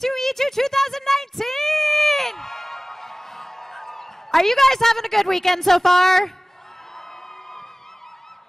to E2 2019. Are you guys having a good weekend so far?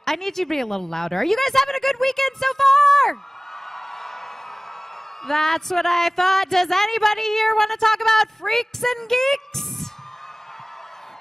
I need you to be a little louder. Are you guys having a good weekend so far? That's what I thought. Does anybody here want to talk about freaks and geeks?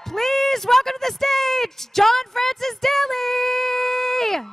Please welcome to the stage, John Francis Daley.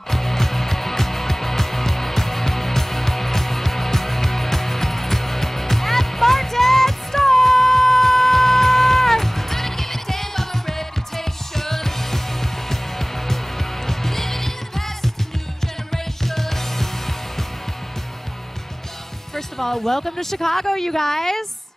Of all, welcome to Chicago, you guys.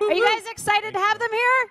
Are you guys excited to have them here?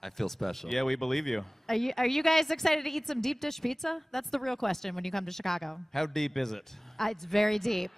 I feel special. Yeah, we believe you. Are you, are you guys excited to eat some deep dish pizza? That's the real question when you come to Chicago. How deep is it? Uh, it's very deep.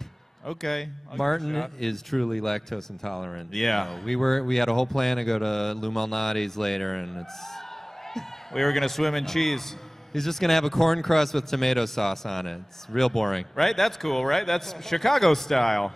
Okay. I'll give it a Martin is truly lactose intolerant. Yeah. So we were we had a whole plan to go to Lou Malnati's later, and it's We were gonna swim in cheese, he's just gonna have a corn crust with tomato sauce on it. It's real boring. right? That's cool, right? That's Chicago style.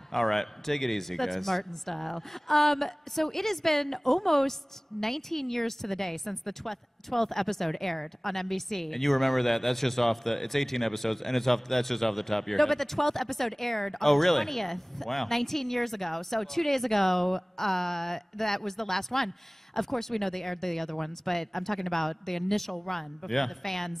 All right, take it easy, That's guys. Martin style. Um, so it has been almost 19 years to the day since the 12th, 12th episode aired on NBC. And you remember that? That's just off the. It's 18 episodes, and it's off. That's just off the top of your no, head. but the 12th episode aired on Oh, the really? 20th, Wow. 19 years ago. So two days ago, uh, that was the last one. Of course, we know they aired the other ones, but I'm talking about the initial run before Yeah. the fans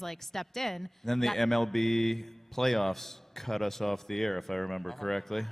like stepped in. then the That- MLB playoffs cut us off the air, if I remember uh-huh. correctly.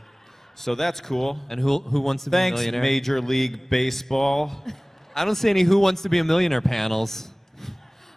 So that's cool. And who who wants to be Thanks, a millionaire? Major League Baseball. I don't see any Who Wants to Be a Millionaire panels.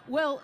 Well,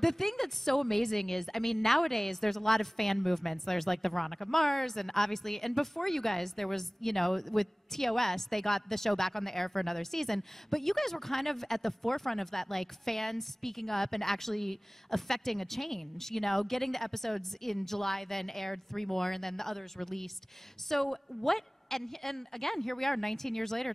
the thing that's so amazing is, I mean, nowadays there's a lot of fan movements. There's like the Veronica Mars, and obviously, and before you guys, there was, you know, with TOS, they got the show back on the air for another season. But you guys were kind of at the forefront of that, like fans speaking up and actually affecting a change. You know, getting the episodes in July, then aired three more, and then the others released. So what? And, and again, here we are 19 years later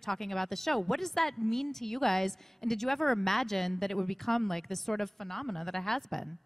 talking about the show. What does that mean to you guys? And did you ever imagine that it would become like this sort of phenomena that it has been?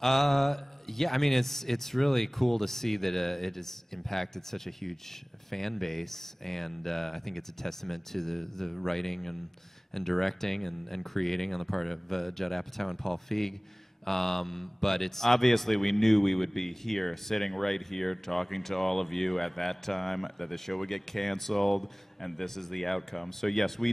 Uh, yeah, I mean it's it's really cool to see that uh, it has impacted such a huge fan base, and uh, I think it's a testament to the, the writing and, and directing and, and creating on the part of uh, Judd Apatow and Paul Feig. Um, but it's Obviously, we knew we would be here, sitting right here, talking to all of you at that time, that the show would get canceled, and this is the outcome. So, yes, we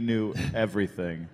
knew everything.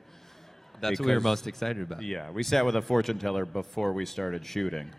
that's what we were most excited about. Yeah, we sat with a fortune teller before we started shooting,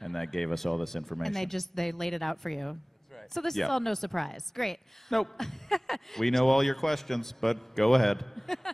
and that gave us all this information. And they just they laid it out for you. Right. So this is all no surprise. Great. Nope. we know all your questions, but go ahead.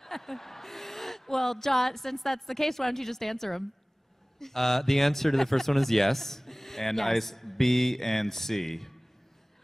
Well, John, since that's the case, why don't you just answer them? Uh, the answer to the first one is yes. And Yes. I, B and C.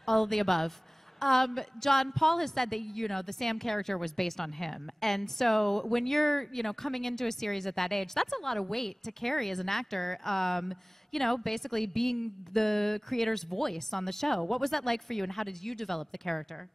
All of the above. Um, John, Paul has said that you know the Sam character was based on him, and so when you're you know coming into a series at that age, that's a lot of weight to carry as an actor. Um, you know, basically being the creator's voice on the show. What was that like for you, and how did you develop the character?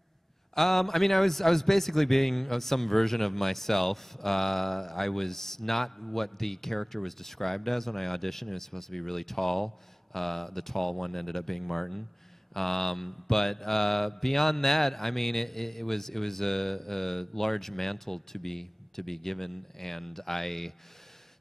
Um, I mean, I was I was basically being uh, some version of myself. Uh, I was not what the character was described as when I auditioned. It was supposed to be really tall. Uh, the tall one ended up being Martin. Um, but uh, beyond that, I mean, it, it, it was it was a, a large mantle to be to be given, and I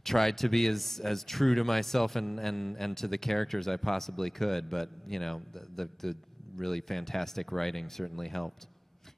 tried to be as, as true to myself and, and, and to the characters as I possibly could. But you know, the, the, the really fantastic writing certainly helped.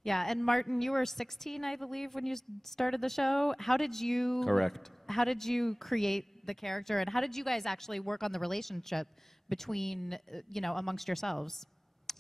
Yeah, and Martin, you were 16, I believe, when you started the show. How did you? Correct. How did you create the character, and how did you guys actually work on the relationship between, uh, you know, amongst yourselves?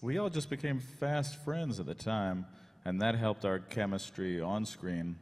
We all just became fast friends at the time, and that helped our chemistry on screen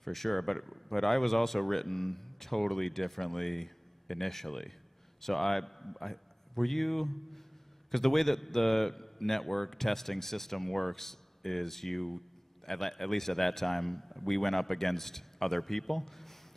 for sure. But, but I was also written totally differently initially. So I, I were you, because the way that the network testing system works is you, at, at least at that time, we went up against other people.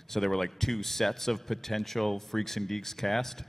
So there were like two sets of potential Freaks and Geeks cast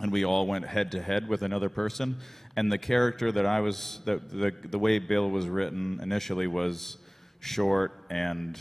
and we all went head to head with another person. And the character that I was, the, the, the way Bill was written initially was short and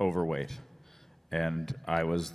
overweight. And I was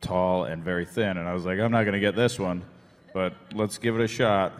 tall and very thin. And I was like, I'm not going to get this one. but let's give it a shot.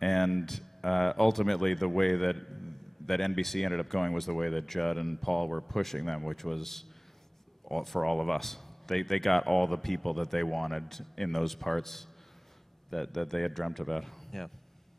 And uh, ultimately, the way that that NBC ended up going was the way that Judd and Paul were pushing them, which was all, for all of us. They they got all the people that they wanted in those parts that that they had dreamt about. Yeah.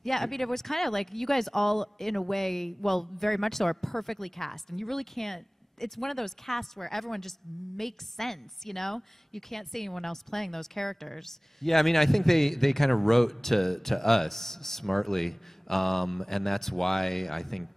Yeah, I mean, it was kind of like you guys all, in a way, well, very much so, are perfectly cast, and you really can't. It's one of those casts where everyone just makes sense, you know. You can't see anyone else playing those characters. Yeah, I mean, I think they, they kind of wrote to, to us smartly, um, and that's why I think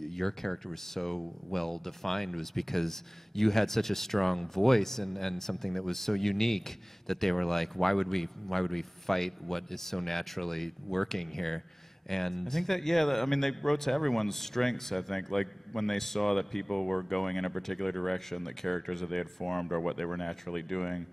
your character was so well defined was because you had such a strong voice and, and something that was so unique that they were like, why would we why would we fight what is so naturally working here? And I think that yeah, I mean they wrote to everyone's strengths. I think like when they saw that people were going in a particular direction, the characters that they had formed or what they were naturally doing,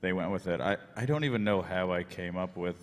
they went with it. I, I don't even know how I came up with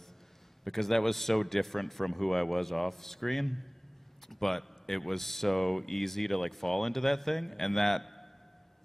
because that was so different from who I was off screen, but it was so easy to like fall into that thing, and that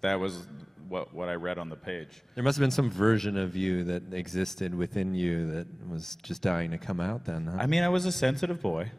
that was what what I read on the page. there must have been some version of you that existed within you that was just dying to come out. Then huh? I mean, I was a sensitive boy.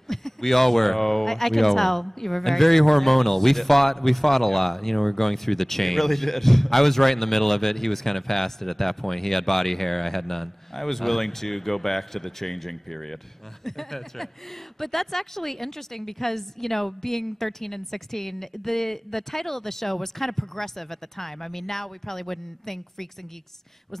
we all were. So I, I We can all were. tell you were very. and very hormonal. We fought. We fought a lot. You know, we are going through the change. really did. I was right in the middle of it. He was kind of past it at that point. He had body hair. I had none. I was uh-huh. willing to go back to the changing period. That's right. But that's actually interesting because you know, being 13 and 16, the the title of the show was kind of progressive at the time. I mean, now we probably wouldn't think Freaks and Geeks was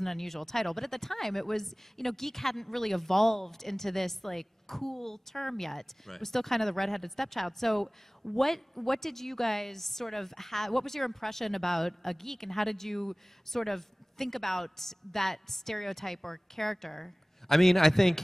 an unusual title, but at the time it was. You know, geek hadn't really evolved into this like cool term yet. Right. It was still kind of the redheaded stepchild. So, what what did you guys sort of have? What was your impression about a geek, and how did you sort of think about that stereotype or character? I mean, I think,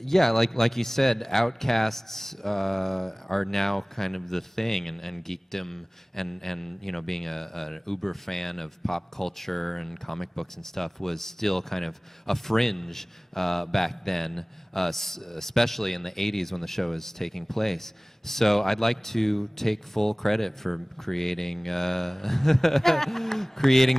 yeah, like like you said, outcasts uh, are now kind of the thing, and, and geekdom, and and you know, being a, an uber fan of pop culture and comic books and stuff was still kind of a fringe uh, back then, uh, especially in the '80s when the show was taking place. So I'd like to take full credit for creating uh, creating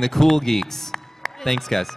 the cool geeks. Thanks, guys,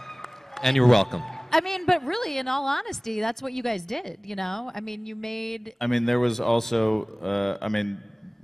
and you're welcome. I mean, but really, in all honesty, that's what you guys did. You know, I mean, you made I mean, there was also, uh, I mean,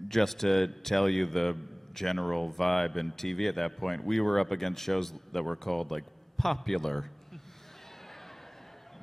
just to tell you the general vibe in TV at that point, we were up against shows that were called like popular.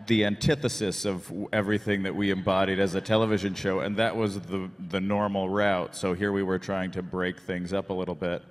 The antithesis of everything that we embodied as a television show, and that was the, the normal route. So here we were trying to break things up a little bit.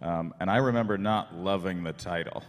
Um, and I remember not loving the title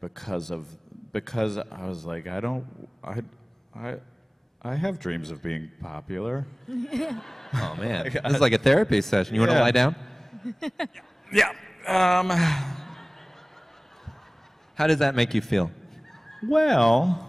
because of because I was like, I don't, I, I, I have dreams of being popular. Oh man, this is like a therapy session. You want to lie down? Yeah. Um, How does that make you feel? well,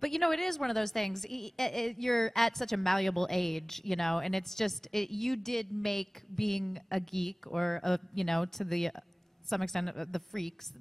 But you know, it is one of those things. You're at such a malleable age, you know, and it's just it, you did make being a geek or a, you know to the some extent uh, the freaks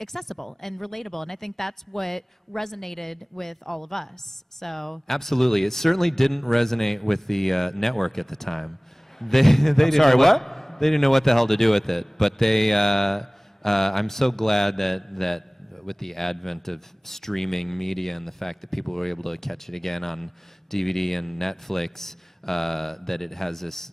accessible and relatable, and I think that's what resonated with all of us. So Absolutely. It certainly didn't resonate with the uh, network at the time. They, they didn't sorry, know what? They didn't know what the hell to do with it. But they, uh, uh, I'm so glad that that with the advent of streaming media and the fact that people were able to catch it again on DVD and Netflix, uh, that it has this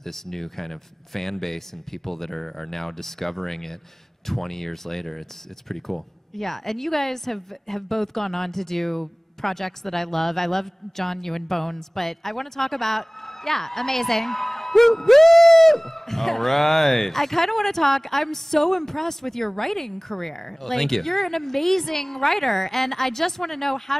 this new kind of fan base and people that are, are now discovering it 20 years later. It's it's pretty cool. yeah, and you guys have have both gone on to do projects that I love. I love John You and Bones, but I want to talk about yeah, amazing. Woo woo! all right. I kind of want to talk. I'm so impressed with your writing career. Oh, like, thank you. You're an amazing writer, and I just want to know how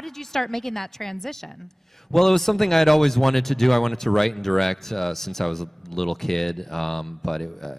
did you start making that transition? Well, it was something I'd always wanted to do. I wanted to write and direct uh, since I was a little kid. Um, but it, uh,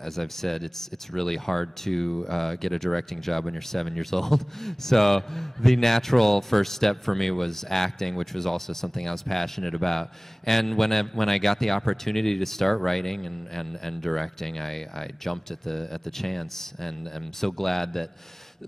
as I've said, it's it's really hard to uh, get a directing job when you're seven years old. so the natural first step for me was acting, which was also something I was passionate about. And when I when I got the opportunity to start writing and, and, and directing, I, I jumped at the at the chance, and I'm so glad that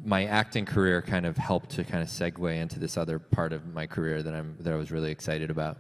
my acting career kind of helped to kind of segue into this other part of my career that I'm that I was really excited about.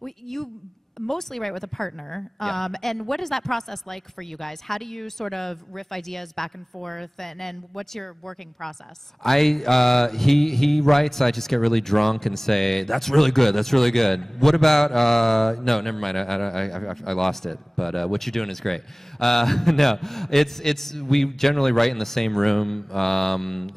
We, you mostly write with a partner. Yeah. Um, and what is that process like for you guys? How do you sort of riff ideas back and forth? And, and what's your working process? I uh, he he writes. I just get really drunk and say, "That's really good. That's really good." What about? Uh, no, never mind. I, I, I, I lost it. But uh, what you're doing is great. Uh, no, it's it's we generally write in the same room. Um,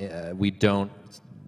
uh, we don't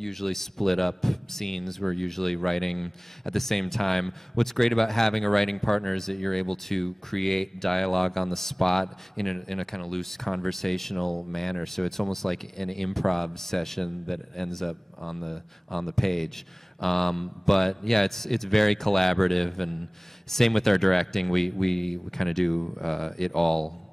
usually split up scenes. We're usually writing at the same time. What's great about having a writing partner is that you're able to create dialogue on the spot in a, in a kind of loose conversational manner. So it's almost like an improv session that ends up on the on the page. Um, but yeah, it's it's very collaborative, and same with our directing. We we, we kind of do uh, it all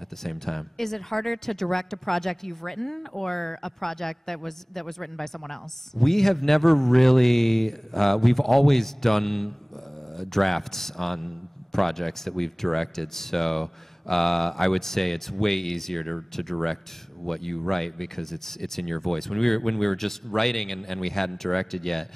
at the same time. Is it harder to direct a project you've written or a project that was that was written by someone else? We have never really. Uh, we've always done uh, drafts on projects that we've directed, so uh, I would say it's way easier to, to direct what you write because it's it's in your voice. When we were when we were just writing and, and we hadn't directed yet.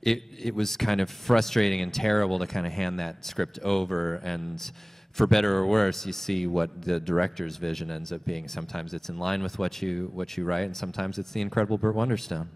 It, it was kind of frustrating and terrible to kind of hand that script over and for better or worse, you see what the director's vision ends up being. Sometimes it's in line with what you what you write, and sometimes it's the incredible Burt Wonderstone.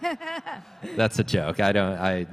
That's a joke. I don't. I.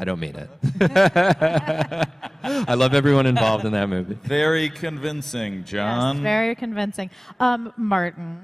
I don't mean it. I love everyone involved in that movie. Very convincing, John. Yes, very convincing. Um, Martin,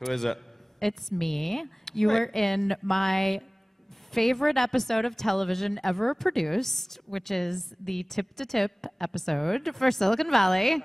Who is it? it's me. You Right. were in my favorite episode of television ever produced, which is the Tip to Tip episode for Silicon Valley.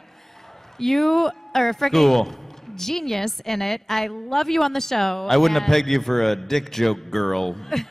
You are a freaking Cool. genius in it. I love you on the show. I wouldn't have pegged you for a dick joke girl.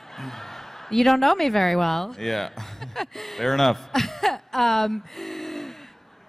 You don't know me very well. yeah. Fair enough. Um,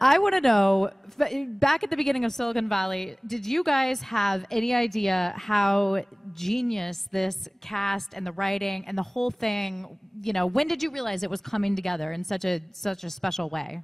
I want to know back at the beginning of Silicon Valley, did you guys have any idea how genius this cast and the writing and the whole thing, you know, when did you realize it was coming together in such a such a special way?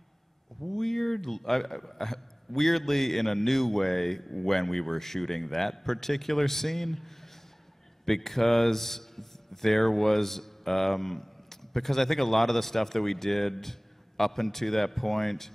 Weird, I, I, weirdly, in a new way, when we were shooting that particular scene, because there was, um, because I think a lot of the stuff that we did up until that point,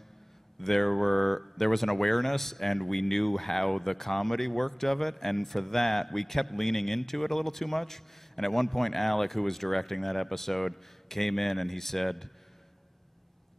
there were there was an awareness, and we knew how the comedy worked of it, and for that, we kept leaning into it a little too much. And at one point, Alec, who was directing that episode, came in and he said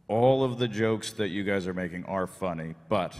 all of the jokes that you guys are making are funny, but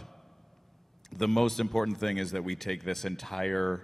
the most important thing is that we take this entire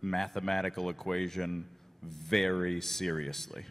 mathematical equation very seriously.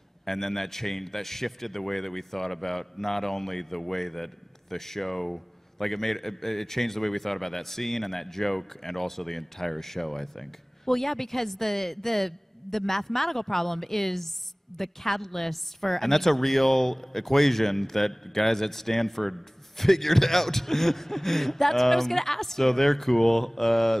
And then that changed, that shifted the way that we thought about not only the way that the show, like it made, it, it changed the way we thought about that scene and that joke and also the entire show, I think. Well, yeah, because the the the mathematical problem is the catalyst for And that's a real equation that guys at Stanford figured out. that's what I was Um, going to ask. So they're cool uh,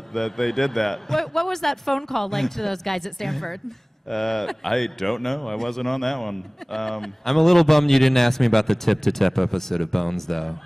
that they did that. what, what was that phone call like to those guys at Stanford? Uh, I don't know. I wasn't on that one. Um, I'm a little bummed you didn't ask me about the tip to tip episode of Bones, though.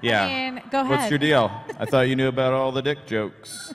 yeah. mean, go What's your deal? I thought you knew about all the dick jokes.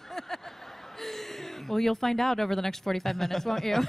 Well, you'll find out over the next 45 minutes, won't you?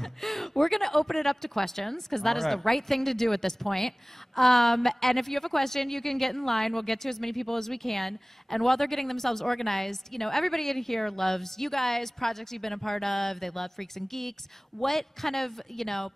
We're going to open it up to questions because that All is the right. right thing to do at this point. Um, and if you have a question, you can get in line. We'll get to as many people as we can. And while they're getting themselves organized, you know, everybody in here loves you guys, projects you've been a part of. They love Freaks and Geeks. What kind of, you know,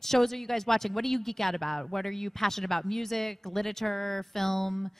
shows are you guys watching? What do you geek out about? What are you passionate about? Music, literature, film?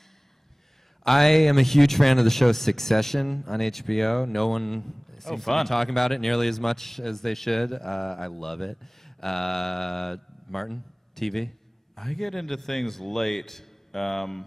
I am a huge fan of the show Succession on HBO. No one seems to fun. be talking about it nearly as much as they should. Uh, I love it. Uh, Martin, TV. I get into things late. Um,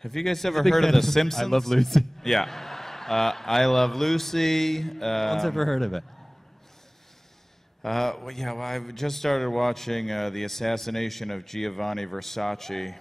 have you guys ever heard of The Simpsons? I love Lucy. Yeah. Uh, I Love Lucy. No one's um, ever heard of it. Uh, well, yeah, well, I've just started watching uh, the assassination of Giovanni Versace.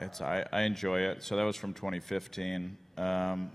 It's I, I enjoy it. So that was from 2015. Um,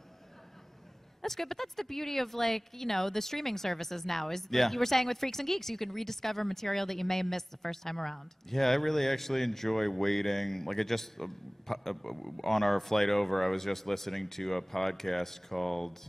That's good, but that's the beauty of like you know the streaming services now. Is like Yeah. you were saying with Freaks and Geeks, you can rediscover material that you may have missed the first time around. yeah, I really actually enjoy waiting. Like I just uh, uh, on our flight over, I was just listening to a podcast called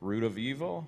Root of Evil,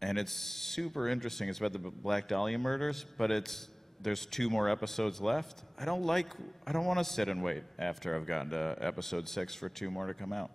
and it's super interesting. It's about the Black Dahlia murders, but it's there's two more episodes left. I don't like. I don't want to sit and wait after I've gotten to episode six for two more to come out.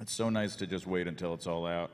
It's so nice to just wait until it's all out,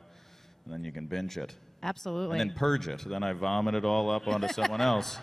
and then you can binge it, Absolutely. and then purge it. Then I vomit it all up onto someone else.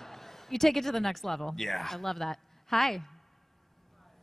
you take it to the next level. Yeah. I love that. Hi.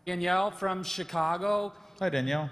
Danielle from Chicago. Hi Danielle.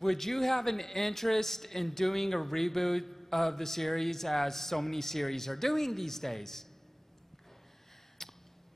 Would you have an interest in doing a reboot of the series as so many series are doing these days?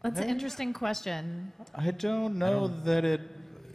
That's an interesting question. I don't know that it.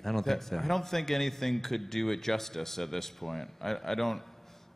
I don't think that- so. I don't think anything could do it justice at this point. I, I don't.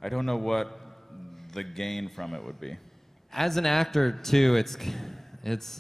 I don't know what the gain from it would be. As an actor, too, it's it's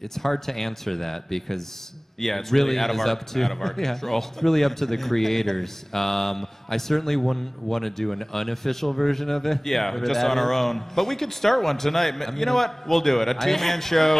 it's hard to answer that because Yeah, it it's really out of is our- up to out of our yeah, control. it's really up to the creators. Um, I certainly wouldn't want to do an unofficial version of it. Yeah, whatever just that on our is. own. But we could start one tonight. Ma- you know what? We'll do it. A two-man show.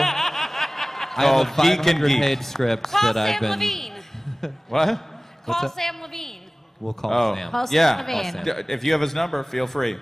I have a called Geek and 500 Geek. page script Call that I've Sam been. Levine. What? What's Call that? Sam Levine. We'll call Oh, Sam. Call Sam yeah. Levine. D- If you have his number, feel free.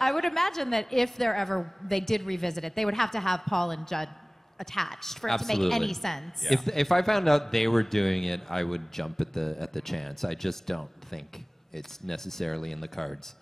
I would imagine that if they're ever they did revisit it, they would have to have Paul and Judd attached for it to make Absolutely. any sense. If if I found out they were doing it, I would jump at the at the chance. I just don't think it's necessarily in the cards.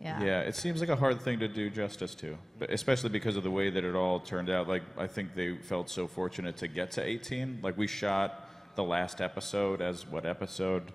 Yeah. Yeah, it seems like a hard thing to do justice to, but especially because of the way that it all turned out. Like, I think they felt so fortunate to get to 18. Like, we shot the last episode as what episode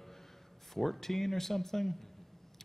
14 or something.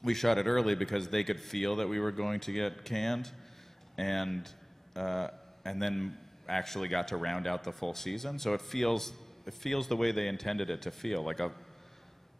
We shot it early because they could feel that we were going to get canned, and uh, and then actually got to round out the full season. So it feels it feels the way they intended it to feel, like a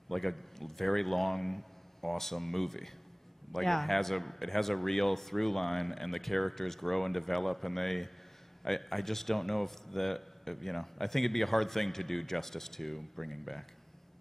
like a very long, awesome movie. Like Yeah. it has a it has a real through line, and the characters grow and develop, and they. I, I just don't know if the you know I think it'd be a hard thing to do justice to bringing back.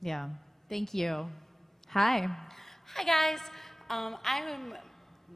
Yeah. Thank you. Hi. Hi guys. Um, I am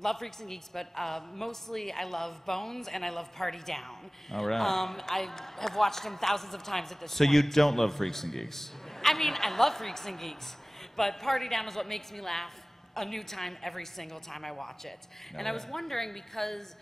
love Freaks and Geeks, but uh, mostly I love Bones and I love Party Down. All right. Um, I have watched them thousands of times at this So point. you don't love Freaks and Geeks? I mean, I love Freaks and Geeks, but Party Down is what makes me laugh a new time every single time I watch it. and I was wondering because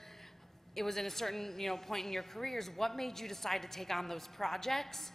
it was in a certain you know point in your careers, what made you decide to take on those projects,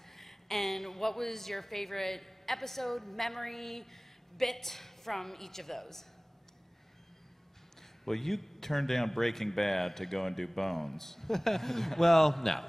and what was your favorite episode, memory, bit from each of those? Well, you turned down Breaking Bad to go and do Bones. Well, no,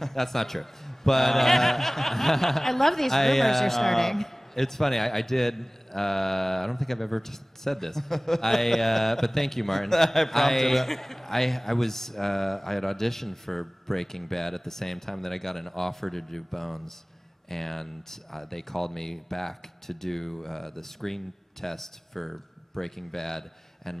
that's not true. But uh, I love these I, rumors uh, you're starting. it's funny. I, I did. Uh, I don't think I've ever t- said this. I. Uh, but thank you, Martin. I prompted I, I was. Uh, I had auditioned for Breaking Bad at the same time that I got an offer to do Bones, and uh, they called me back to do uh, the screen test for Breaking Bad, and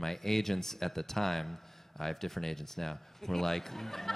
my agents at the time. I have different agents now. We're like,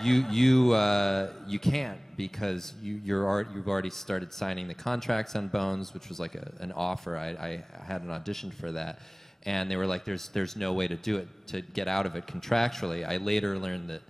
you you uh, you can't because you you're already, you've already started signing the contracts on Bones, which was like a, an offer. I, I had an audition for that, and they were like, there's there's no way to do it to get out of it contractually. I later learned that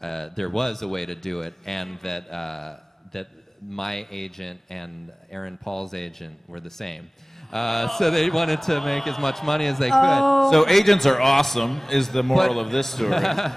uh, there was a way to do it, and that uh, that my agent and Aaron Paul's agent were the same. Uh, so they wanted to make as much money as they could. So agents are awesome. Is the moral But- of this story?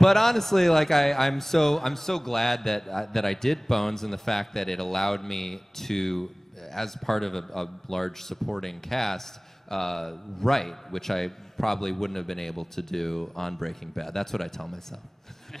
But honestly, like I, I'm so I'm so glad that uh, that I did Bones and the fact that it allowed me to, as part of a, a large supporting cast, uh, write, which I probably wouldn't have been able to do on Breaking Bad. That's what I tell myself.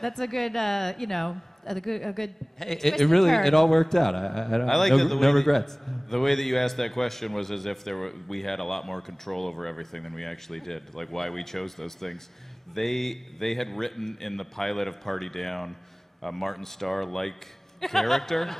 That's a good, uh, you know, a good, a good. Hey, twist it, it really turn. it all worked out. I, I, I, I like no, the way no that- regrets. The way that you asked that question was as if there were, we had a lot more control over everything than we actually did, like why we chose those things. They, they had written in the pilot of Party Down a Martin Starr like character,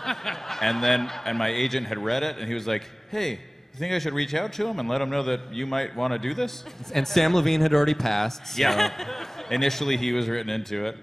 and then and my agent had read it, and he was like, "Hey, you think I should reach out to him and let him know that you might want to do this?" And Sam Levine had already passed. so- Yeah. Initially, he was written into it.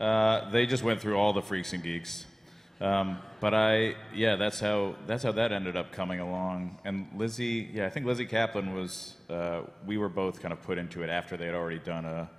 Uh, they just went through all the freaks and geeks. Um, but I, yeah, that's how that's how that ended up coming along. And Lizzy, yeah, I think Lizzy Caplan was. Uh, we were both kind of put into it after they had already done a.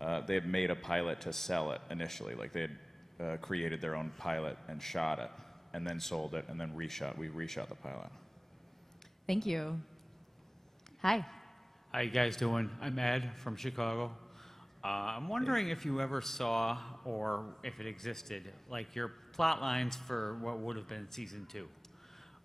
Uh, they had made a pilot to sell it initially, like they had uh, created their own pilot and shot it, and then sold it, and then reshot. We reshot the pilot. Thank you. Hi. How you guys doing? I'm Ed from Chicago. Uh, I'm wondering if you ever saw, or if it existed, like your plot lines for what would have been season two,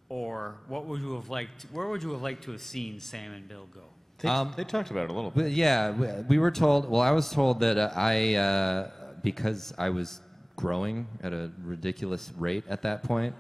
or what would you have liked? Where would you have liked to have seen Sam and Bill go? They, Um, they talked about it a little bit. But yeah, we, we were told. Well, I was told that uh, I, uh, because I was growing at a ridiculous rate at that point,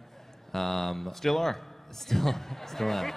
um, Still are. still, still am.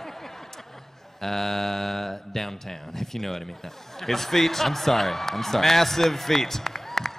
Uh, downtown, if you know what I mean. No. His feet, I'm sorry. I'm sorry. massive feet.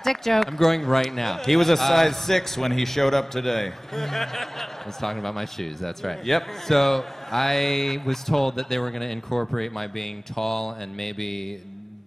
Dick joke. I'm growing right now. He was a size six when he showed up today. I was talking about my shoes. That's right. Yep. So I was told that they were going to incorporate my being tall and maybe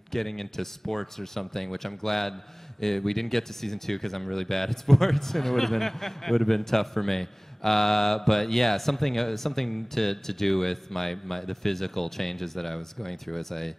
getting into sports or something, which I'm glad uh, we didn't get to season two because I'm really bad at sports and it would have been would have been tough for me. Uh, but yeah, something uh, something to, to do with my, my the physical changes that I was going through as I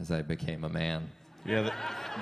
as I became a man. Yeah, th-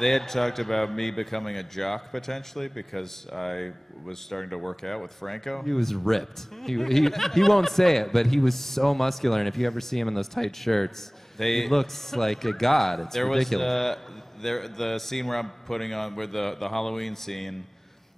they had talked about me becoming a jock potentially because I was starting to work out with Franco. He was ripped. He, he, he won't say it, but he was so muscular. And if you ever see him in those tight shirts, They- he looks like a god. It's there ridiculous. was uh, there the scene where I'm putting on where the the Halloween scene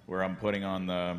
where I'm putting on the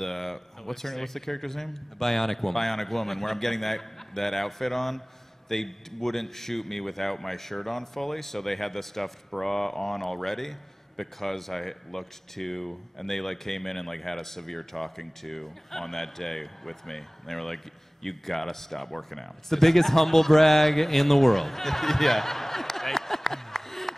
the what's her what's the character's name? a bionic woman. Bionic Woman, where I'm getting that that outfit on. They wouldn't shoot me without my shirt on fully, so they had the stuffed bra on already because I looked too. And they like came in and like had a severe talking to on that day with me. And they were like, "You gotta stop working out." It's the biggest humble brag in the world. yeah.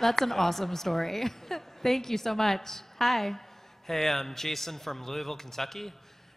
That's an awesome story. Thank you so much. Hi. Hey, I'm Jason from Louisville, Kentucky,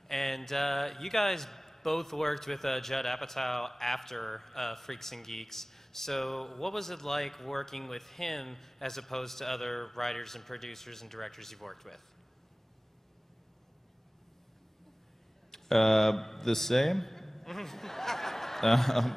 and uh, you guys both worked with uh, Judd Apatow after uh, Freaks and Geeks. So, what was it like working with him as opposed to other writers and producers and directors you've worked with? Uh, the same. um,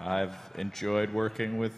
I've enjoyed working with.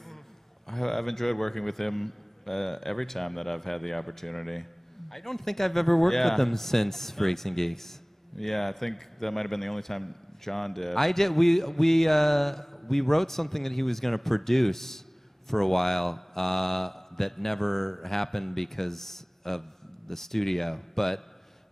I- I've enjoyed working with him uh, every time that I've had the opportunity. I don't think I've ever worked Yeah. with them since Freaks and Geeks. Yeah, I think that might have been the only time John did. I did. We we uh, we wrote something that he was going to produce for a while uh, that never happened because of the studio, but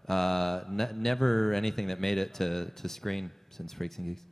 uh, ne- never anything that made it to, to screen since Freaks and Geeks.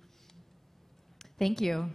Thank you.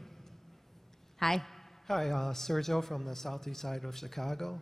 Hi. Hi, uh, Sergio from the southeast side of Chicago.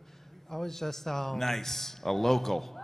I was just um, nice, a local.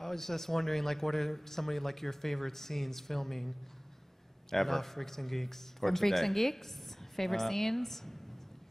I was just wondering, like, what are some of like your favorite scenes filming? Ever. Not Freaks and Geeks. For From Freaks today. and Geeks. Favorite Uh, scenes?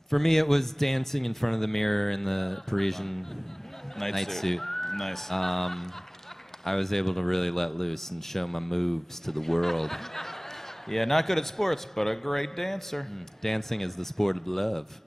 For me, it was dancing in front of the mirror in the Parisian Night night suit. suit. Nice. Um, I was able to really let loose and show my moves to the world. yeah, not good at sports, but a great dancer. Dancing is the sport of love.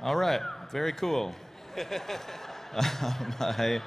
All right, very cool. um, I,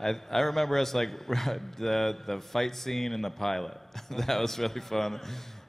I, I remember us like the the fight scene in the pilot. that was really fun.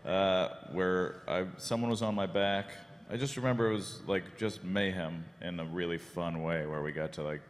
Uh, where I, someone was on my back. I just remember it was like just mayhem in a really fun way, where we got to like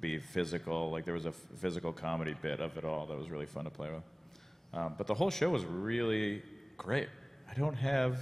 be physical. Like there was a f- physical comedy bit of it all that was really fun to play with. Um, but the whole show was really great. I don't have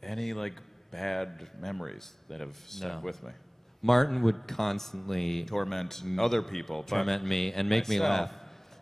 any like bad memories that have stuck No. with me. Martin would constantly Torment other people. but torment me and make me laugh.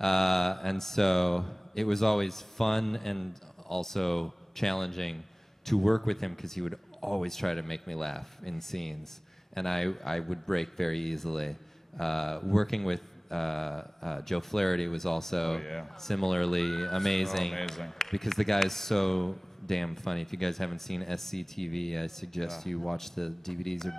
Uh, and so it was always fun and also challenging to work with him because he would always try to make me laugh in scenes. And I, I would break very easily. Uh, working with uh, uh, Joe Flaherty was also Oh, yeah. similarly amazing, amazing. because the guy is so damn funny. If you guys haven't seen SCTV, I suggest you watch the DVDs or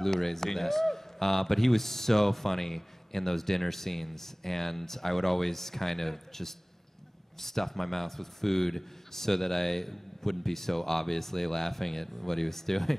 Blu-rays of Genius. that. Uh, but he was so funny in those dinner scenes, and I would always kind of just stuff my mouth with food so that I wouldn't be so obviously laughing at what he was doing.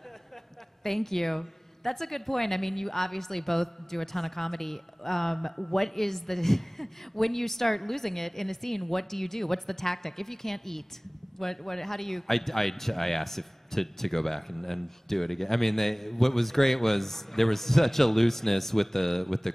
Thank you. That's a good point. I mean, you obviously both do a ton of comedy. Um, what is the, when you start losing it in a scene, what do you do? What's the tactic? If you can't eat, what, what, how do you? I, I, I asked if, to, to go back and, and do it again. I mean, they, what was great was there was such a looseness with the with the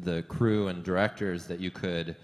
the crew and directors that you could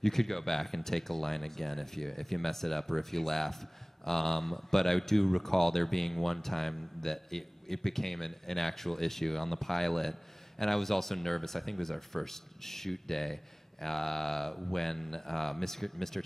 you could go back and take a line again if you if you mess it up or if you laugh. Um, but I do recall there being one time that it, it became an, an actual issue on the pilot. And I was also nervous. I think it was our first shoot day uh, when uh, Mr. Mr.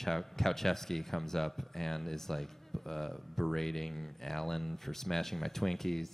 Comes up and is like uh, berating Alan for smashing my Twinkies.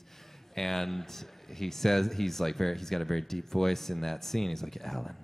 And he says, he's like very, he's got a very deep voice in that scene. He's like, Alan,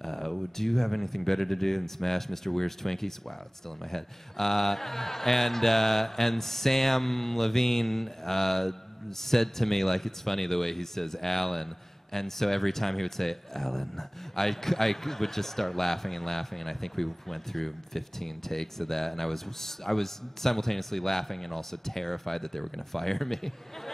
uh, do you have anything better to do than smash Mr. Weir's Twinkies? Wow, it's still in my head. Uh, and uh, and Sam Levine uh, said to me, like, it's funny the way he says Alan. And so every time he would say Alan, I, I would just start laughing and laughing. And I think we went through 15 takes of that. And I was I was simultaneously laughing and also terrified that they were going to fire me.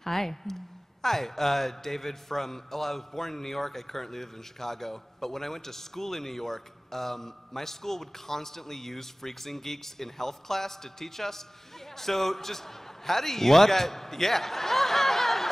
Hi. Hi, uh, David from. Well, I was born in New York. I currently live in Chicago. But when I went to school in New York, um, my school would constantly use Freaks and Geeks in health class to teach us. So just how do you What? guys? Yeah.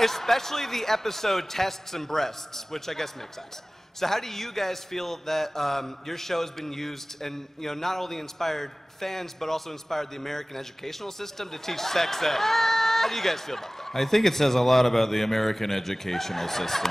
Especially the episode tests and breasts, which I guess makes sense. So how do you guys feel that um, your show has been used and you know not only inspired fans but also inspired the American educational system to teach sex ed? How do you guys feel about that? I think it says a lot about the American educational system.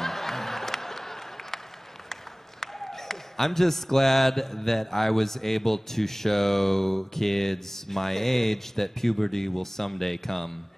I'm just glad that I was able to show kids my age that puberty will someday come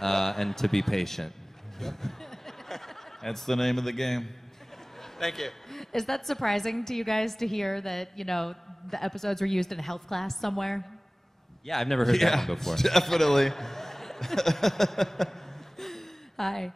uh, and to be patient. That's the name of the game. Thank you. Is that surprising to you guys to hear that, you know, the episodes were used in a health class somewhere? Yeah, I've never heard that one before. Definitely. Hi.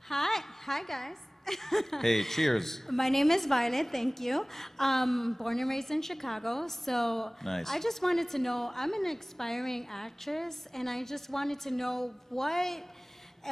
Hi, hi guys. Hey, cheers. My name is Violet. Thank you. Um, born and raised in Chicago. So Nice. I just wanted to know. I'm an aspiring actress, and I just wanted to know what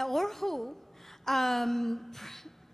or who um,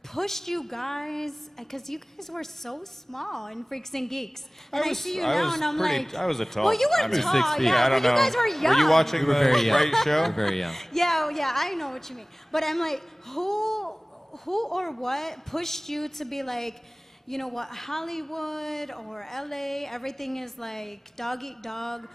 pushed you guys because you guys were so small in Freaks and Geeks. I And I, was- see you I now, and I'm pretty- like, I was a tall- Well, you were I mean, tall, six feet. yeah. I don't know. you guys were young. Were you watching We were the very young. right show? We're very young. Yeah, yeah, I know what you mean. But I'm like, who, who or what pushed you to be like, you know what, Hollywood or LA, everything is like dog eat dog.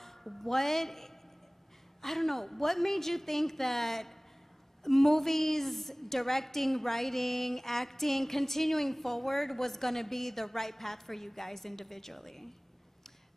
What, I don't know, what made you think that movies, directing, writing, acting, continuing forward was gonna be the right path for you guys individually?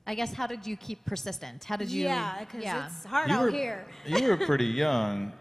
I guess how did you keep persistent? How did you? yeah, because yeah. it's hard You out were, here. you were pretty young,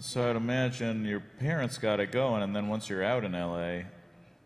so I'd imagine your parents got it going, and then once you're out in LA,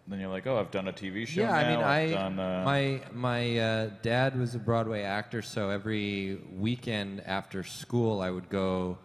then you're like, oh, I've done a TV show yeah, now. I mean, I've I done, uh, my my uh, dad was a Broadway actor, so every weekend after school, I would go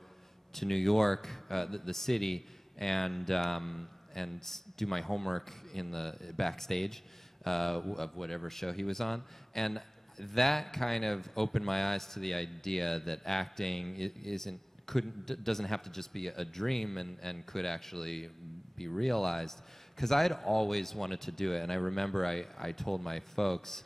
to New York, uh, the, the city, and um, and do my homework in the backstage uh, of whatever show he was on, and that kind of opened my eyes to the idea that acting isn't couldn't d- doesn't have to just be a dream and, and could actually be realized. Because I had always wanted to do it and I remember I, I told my folks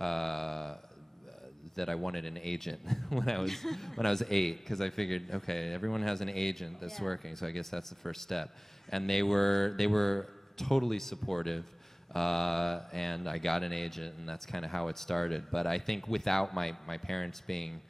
uh, that I wanted an agent when I was when I was eight because I figured okay everyone has an agent that's Yeah. working so I guess that's the first step. And they were they were totally supportive uh, and I got an agent and that's kind of how it started. But I think without my my parents being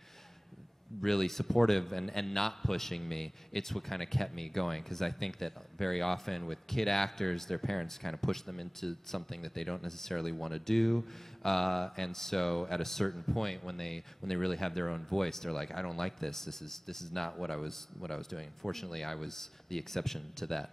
really supportive and, and not pushing me, it's what kind of kept me going. Because I think that very often with kid actors, their parents kind of push them into something that they don't necessarily want to do. Uh, and so at a certain point, when they when they really have their own voice, they're like, I don't like this. This is this is not what I was what I was doing. Fortunately, I was the exception to that.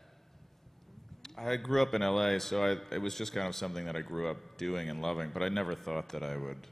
I grew up in LA, so I, it was just kind of something that I grew up doing and loving. But I never thought that I would,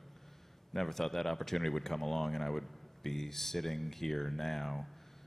never thought that opportunity would come along, and I would be sitting here now,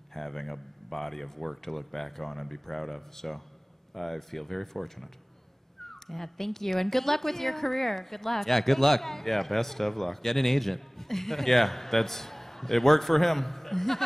having a body of work to look back on and be proud of. So I feel very fortunate. Yeah, thank you. And good luck with your career. Good luck. Yeah, good luck. Yeah, best of luck. Get an agent. yeah, that's it worked for him.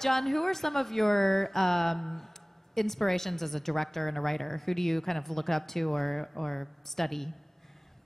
John, who are some of your um, inspirations as a director and a writer? Who do you kind of look up to or, or study?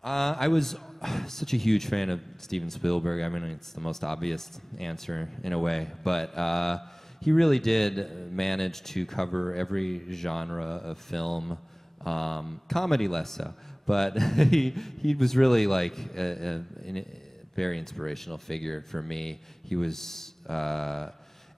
Uh, I was such a huge fan of Steven Spielberg. I mean, it's the most obvious answer in a way, but uh, he really did manage to cover every genre of film, um, comedy less so. But he he was really like a, a, an- very inspirational figure for me. He was, uh,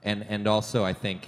and and also I think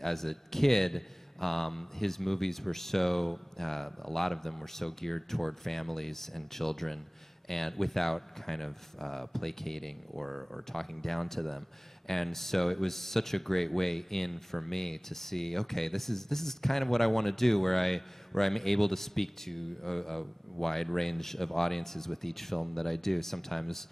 as a kid, um, his movies were so, uh, a lot of them were so geared toward families and children, and without kind of uh, placating or, or talking down to them. And so it was such a great way in for me to see, okay, this is this is kind of what I want to do, where I where I'm able to speak to a, a wide range of audiences with each film that I do. Sometimes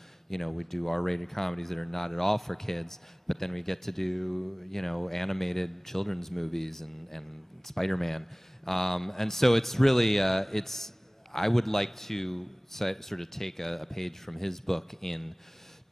you know, we do R-rated comedies that are not at all for kids, but then we get to do, you know, animated children's movies and, and Spider-Man. Um, and so it's really, uh, it's, I would like to sort of take a, a page from his book in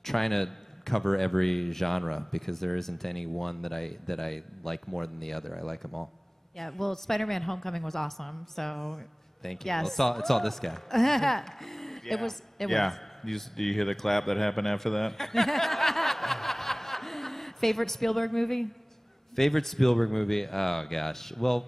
trying to cover every genre because there isn't any one that I, that I like more than the other. I like them all. Yeah, well, Spider-Man: Homecoming was awesome. So Thank you. Well, Yes. it's, all, it's all this guy. it was. It yeah. was. You, do you hear the clap that happened after that? Favorite Spielberg movie? Favorite Spielberg movie? Oh gosh. Well,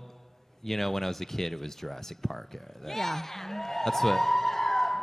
you know, when I was a kid, it was Jurassic Park. That- Yeah. That's what.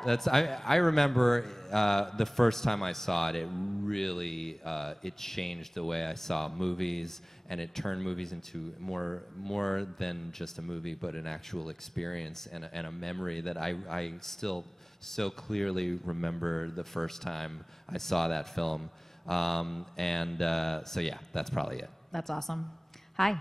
That's I. I remember uh, the first time I saw it. It really uh, it changed the way I saw movies, and it turned movies into more more than just a movie, but an actual experience and a, and a memory that I I still so clearly remember the first time I saw that film. Um, and uh, so yeah, that's probably it. That's awesome. Hi.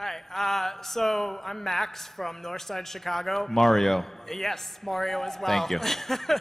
Hi, uh, so I'm Max from Northside Chicago. Mario. Yes, Mario as well. Thank you.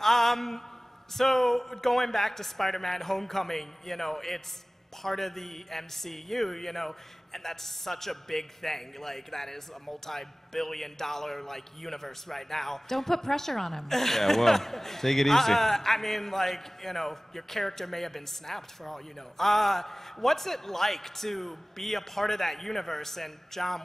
um, so going back to Spider-Man: Homecoming, you know, it's part of the MCU, you know, and that's such a big thing. Like that is a multi-billion-dollar like universe right now. Don't put pressure on him. Yeah, well, take it easy. Uh, I mean, like, you know, your character may have been snapped for all you know. Uh, what's it like to be a part of that universe? And John,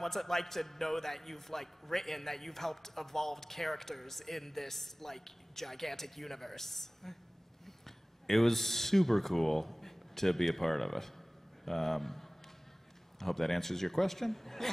what's it like to know that you've like written, that you've helped evolved characters in this like gigantic universe? It was super cool to be a part of it. Um, I hope that answers your question.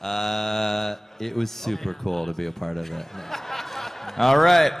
Uh, it was super cool to be a part of it. All right.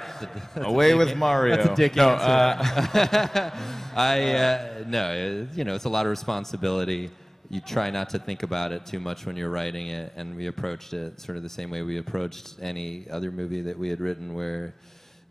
A Away with Mario. That's a dick No, answer. I uh, no, you know, it's a lot of responsibility. You try not to think about it too much when you're writing it, and we approached it sort of the same way we approached any other movie that we had written, where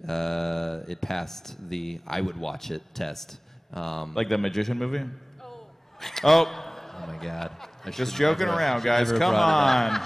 uh, it passed the "I would watch it" test. Um, Like the magician movie? Oh. Oh. Oh my God! I Just joking never- around, guys. Come on.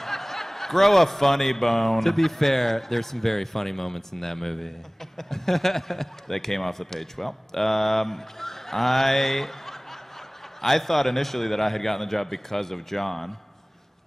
Grow a funny bone. To be fair, there's some very funny moments in that movie. that came off the page. Well, um, I I thought initially that I had gotten the job because of John,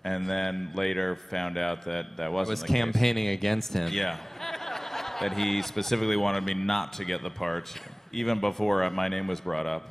and then later found out that that wasn't was the case. campaigning against him. Yeah. That he specifically wanted me not to get the part, even before uh, my name was brought up.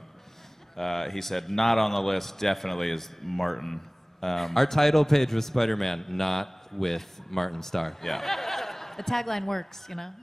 Uh, he said, not on the list, definitely is Martin. Um, Our title page was Spider-Man, not with Martin Starr. yeah. The tagline works, you know.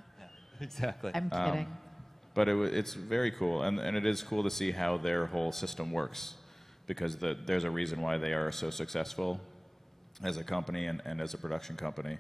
Exactly. I'm Um, kidding. but it, it's very cool, and, and it is cool to see how their whole system works, because the, there's a reason why they are so successful as a company and, and as a production company,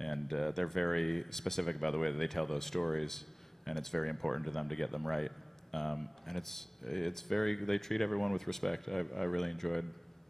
and uh, they're very specific about the way that they tell those stories, and it's very important to them to get them right. Um, and it's it's very they treat everyone with respect. I, I really enjoyed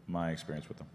my experience with them.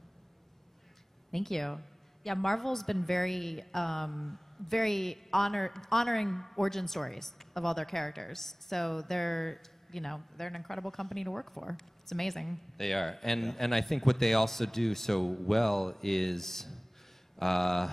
Thank you. Yeah, Marvel's been very, um, very honor, honoring origin stories of all their characters. So they're, you know, they're an incredible company to work for. It's amazing. They are, and and I think what they also do so well is uh,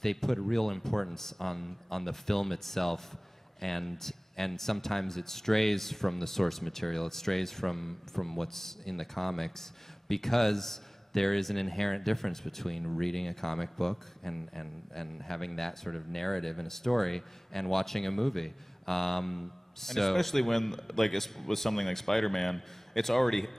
they put real importance on on the film itself, and and sometimes it strays from the source material. It strays from from what's in the comics because there is an inherent difference between reading a comic book and and and having that sort of narrative in a story and watching a movie. Um, And especially when, like, with something like Spider-Man, it's already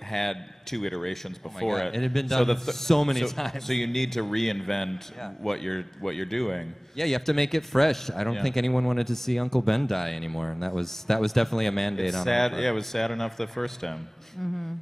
had two iterations Oh before God. it. It had been So done so many so- times. So you need to reinvent Yeah. what you're what you're doing. Yeah, you have to make it fresh. I don't Yeah. think anyone wanted to see Uncle Ben die anymore, and that was that was definitely a mandate It's on sad. Yeah, it was sad enough the first time. hmm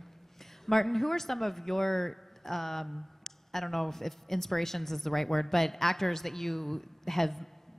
Martin, who are some of your, um, I don't know if, if inspirations is the right word, but actors that you have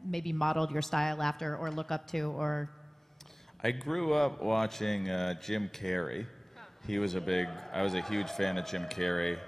maybe modeled your style after or look up to or I grew up watching uh, Jim Carrey. He was a big, I was a huge fan of Jim Carrey.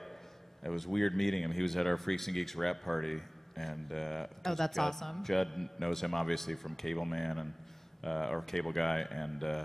It was weird meeting him. He was at our Freaks and Geeks rap party. And, uh, Oh, that's Judd, awesome. Judd knows him obviously from Cable Man and, uh, or Cable Guy. And uh,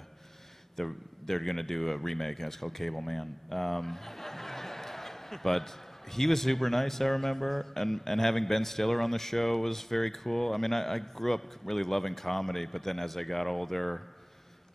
the, they're going to do a remake, and it's called Cable Man. Um, but he was super nice, I remember, and, and having Ben Stiller on the show was very cool. I mean, I, I grew up really loving comedy, but then as I got older,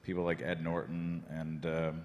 people like Ed Norton and um,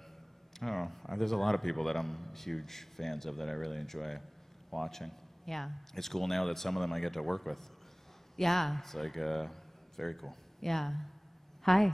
I don't know, uh, there's a lot of people that I'm huge fans of that I really enjoy watching. yeah. It's cool now that some of them I get to work with. Yeah. It's like uh, very cool. Yeah. Hi.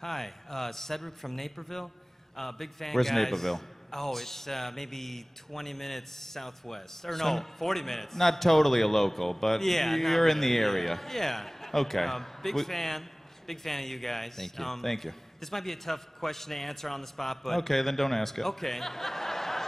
Hi, uh, Cedric from Naperville. Uh, big fan. Where's guys. Naperville? Oh, it's uh, maybe 20 minutes southwest, or So no, 40 minutes. Not totally a local, but Yeah, you're in the area. Yeah. Okay. Um, big We- fan. Big fan of you guys. Thank you. Um, Thank you. This might be a tough question to answer on the spot, but Okay, then don't ask it. Okay.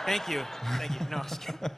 Thank you. Thank you. No, I was kidding.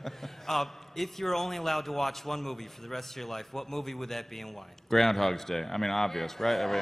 Uh, if you're only allowed to watch one movie for the rest of your life, what movie would that be and why? Groundhog's Day. I mean, obvious, right? I mean,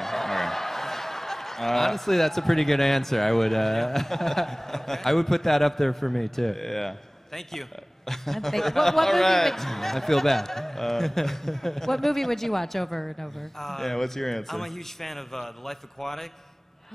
okay. Uh, Honestly, that's a pretty good answer. I would, uh, I would put that up there for me too. Yeah. Thank you. Thank- what- what movie right. would- I feel bad. what movie would you watch over and over? Uh, Yeah, what's your answer? I'm a huge fan of uh, The Life Aquatic.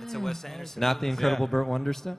It's a Wes Anderson. Not the movie. Incredible Burt Wonderstone.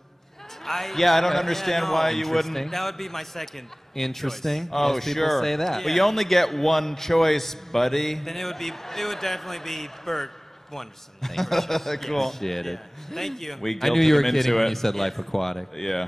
I, Yeah, I don't understand no. why you wouldn't- Interesting. That would be my second. Interesting. Oh, Most people sure. say that. But you only get one choice, buddy. Then it would be. It would definitely be Burt Wonderstone. cool. Appreciate it. Thank you. We I knew you were guilted him kidding into when it. you said Life Aquatic. Yeah.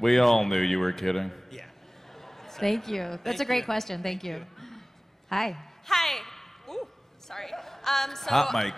We all knew you were kidding. Yeah. Thank you. That's Thank a great you. question. Thank you. Hi. Hi. Ooh, sorry. Um, so Hot mic.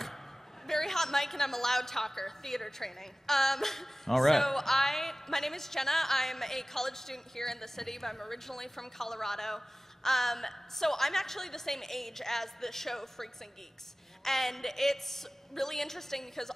Very hot mic, and I'm a loud talker. Theater training. Um, All right. So I, my name is Jenna. I'm a college student here in the city, but I'm originally from Colorado. Um, so I'm actually the same age as the show Freaks and Geeks, and it's really interesting because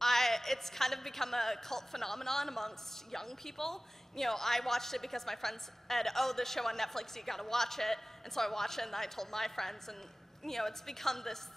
I, it's kind of become a cult phenomenon amongst young people. You know, I watched it because my friends said, "Oh, the show on Netflix, you got to watch it," and so I watched it, and I told my friends, and you know, it's become this,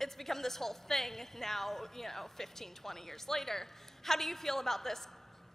it's become this whole thing now. You know, 15, 20 years later. How do you feel about this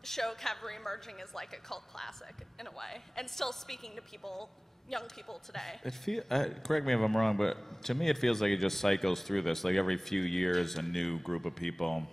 show kind of reemerging as like a cult classic in a way, and still speaking to people, young people today? It feel, uh, correct me if I'm wrong, but to me it feels like it just cycles through this. Like every few years, a new group of people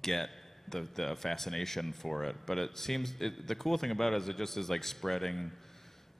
get the, the fascination for it. But it seems it, the cool thing about it is it just is like spreading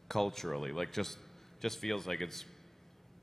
culturally. Like just just feels like it's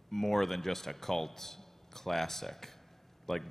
more than just a cult classic. Like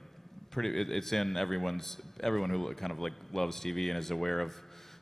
pretty, it, it's in everyone's everyone who kind of like loves TV and is aware of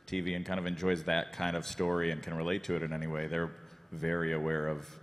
TV and kind of enjoys that kind of story and can relate to it in any way. They're very aware of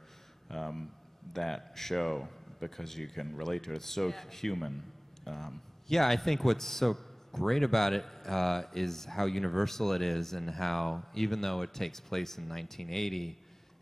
um, that show because you can relate to it. It's so human. Um, Yeah, I think what's so great about it uh, is how universal it is, and how even though it takes place in 1980,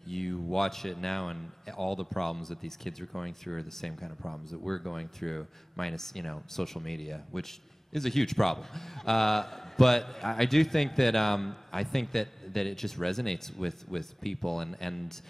you watch it now, and all the problems that these kids are going through are the same kind of problems that we're going through, minus you know social media, which is a huge problem. Uh, but I do think that um, I think that that it just resonates with with people, and and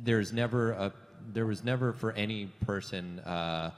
there's never a there was never for any person uh,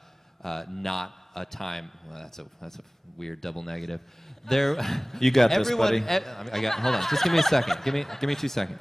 uh, not a time. Well, that's a that's a weird double negative. There, You got this, everyone, buddy. e- I got. Hold on, just give me a second. Give me give me two seconds.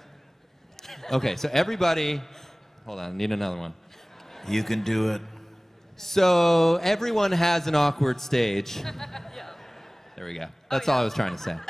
Okay, so everybody, hold on, I need another one. You can do it. So everyone has an awkward stage. There we go. That's all I was trying to say.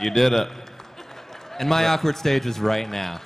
You did it. And my awkward stage is right now.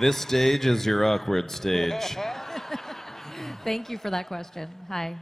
This stage is your awkward stage. Thank you for that question. Hi.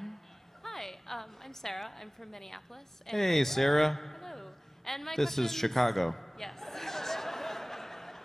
Hi, um, I'm Sarah. I'm from Minneapolis. and- Hey, Sarah. Hello. And my This is Chicago. Yes.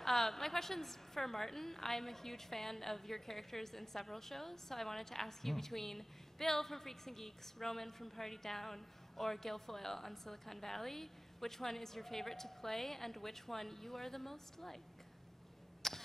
Uh, my question's for Martin. I'm a huge fan of your characters in several shows, so I wanted to ask you Oh. between Bill from Freaks and Geeks, Roman from Party Down, or Gilfoyle on Silicon Valley, which one is your favorite to play, and which one you are the most like?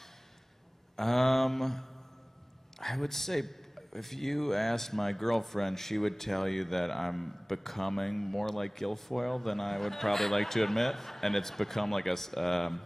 Um, I would say if you asked my girlfriend, she would tell you that I'm becoming more like Gilfoyle than I would probably like to admit, and it's become like a um,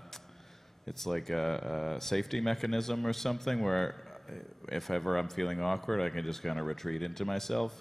it's like a, a safety mechanism or something where uh, if ever I'm feeling awkward, I can just kind of retreat into myself.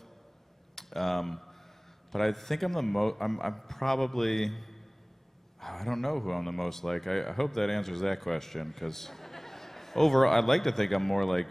Um, but I think I'm the most. I'm, I'm probably. I don't know who I'm the most like. I, I hope that answers that question because overall, I'd like to think I'm more like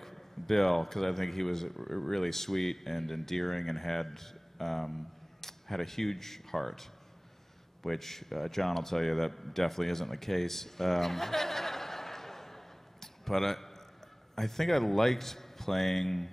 Bill because I think he was really sweet and endearing and had um, had a huge heart, which uh, John will tell you that definitely isn't the case. Um, but I, I think I liked playing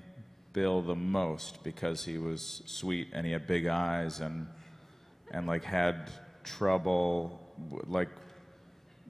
Bill the most because he was sweet and he had big eyes and and like had trouble like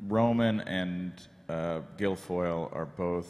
Roman and uh, Gilfoyle are both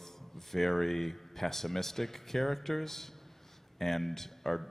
very pessimistic characters and are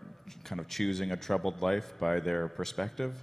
kind of choosing a troubled life by their perspective.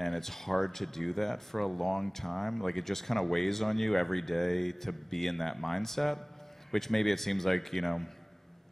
And it's hard to do that for a long time. Like it just kind of weighs on you every day to be in that mindset, which maybe it seems like, you know,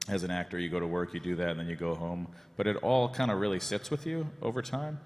as an actor, you go to work, you do that, and then you go home. But it all kind of really sits with you over time.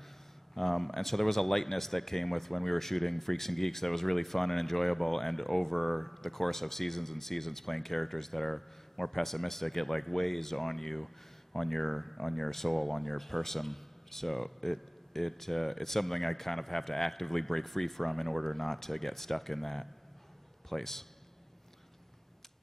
Um, and so there was a lightness that came with when we were shooting Freaks and Geeks that was really fun and enjoyable. And over the course of seasons and seasons, playing characters that are more pessimistic, it like weighs on you, on your on your soul, on your person. So it it uh, it's something I kind of have to actively break free from in order not to get stuck in that place.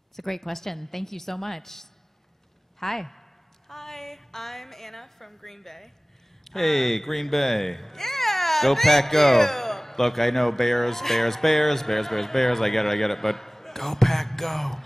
It's a great question. Thank you so much. Hi. Hi, I'm Anna from Green Bay. Hey, Green Bay. Yeah. Go Pack, go. you. Look, I know Bears, Bears, Bears, Bears, Bears, Bears. I get it, I get it. But go Pack, go. All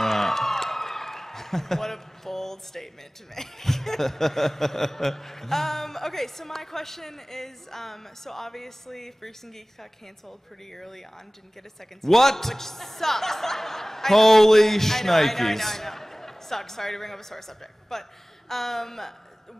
right. what a bold statement to make. um, okay, so my question is, um, so obviously Freaks and Geeks got canceled pretty early on, didn't get a second season, What? which sucks. Holy I know, I know, I know, I know. Sucks. Sorry to bring up a sore subject, but um,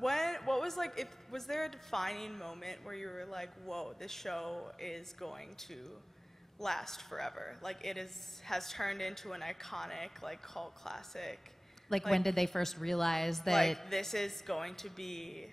when what was like? If was there a defining moment where you were like, "Whoa, this show is going to last forever"? Like it is has turned into an iconic like cult classic. Like, when did they first realize that? like this is going to be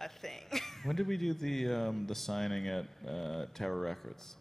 a thing? When did we do the um, the signing at uh, Tower Records?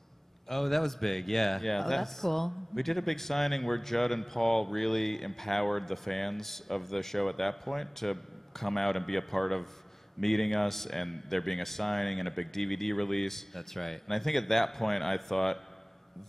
Oh, that was big. Yeah. Yeah, Oh, that's cool. We did a big signing where Judd and Paul really empowered the fans of the show at that point to come out and be a part of meeting us, and there being a signing and a big DVD release. That's right. And I think at that point I thought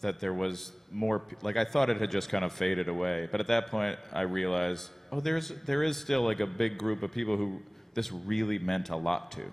that there was more, like I thought it had just kind of faded away, but at that point I realized, oh, there's there is still like a big group of people who this really meant a lot to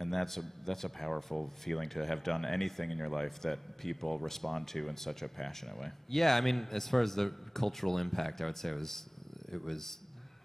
and that's a that's a powerful feeling to have done anything in your life that people respond to in such a passionate way. Yeah, I mean, as far as the cultural impact, I would say it was it was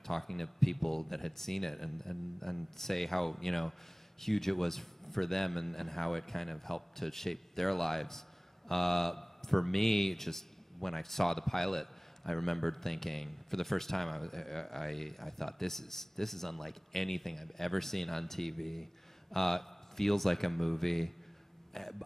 talking to people that had seen it and, and, and say how you know huge it was for them and, and how it kind of helped to shape their lives. Uh, for me, just when I saw the pilot, I remembered thinking for the first time I, was, I, I thought this is this is unlike anything I've ever seen on TV. Uh, feels like a movie.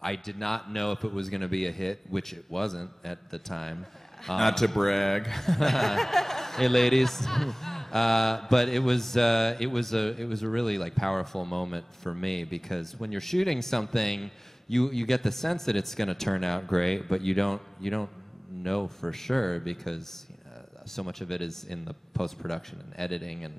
I did not know if it was going to be a hit, which it wasn't at the time. Not to brag. hey, ladies. Uh, but it was uh, it was a it was a really like powerful moment for me because when you're shooting something, you you get the sense that it's going to turn out great, but you don't you don't know for sure because uh, so much of it is in the post production and editing and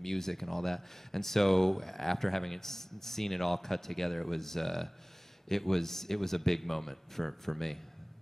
music and all that. And so after having it seen it all cut together, it was uh, it was it was a big moment for for me,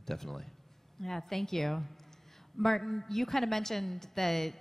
definitely. Yeah, thank you. Martin, you kind of mentioned that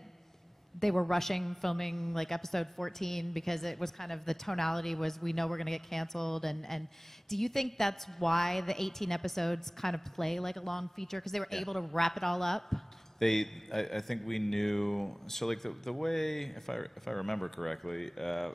they were rushing filming like episode 14 because it was kind of the tonality was we know we're going to get canceled and and do you think that's why the 18 episodes kind of play like a long feature because they were able to wrap it all up? They, I, I think we knew. So like the, the way, if I if I remember correctly, uh,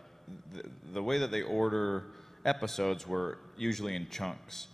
the, the way that they order episodes were usually in chunks,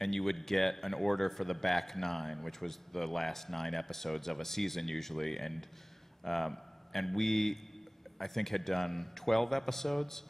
and you would get an order for the back nine, which was the last nine episodes of a season usually, and um, and we, I think, had done twelve episodes,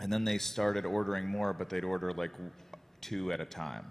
and then they started ordering more, but they'd order like two at a time.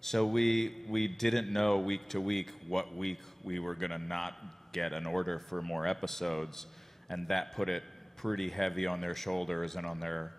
So we we didn't know week to week what week we were gonna not get an order for more episodes, and that put it pretty heavy on their shoulders and on their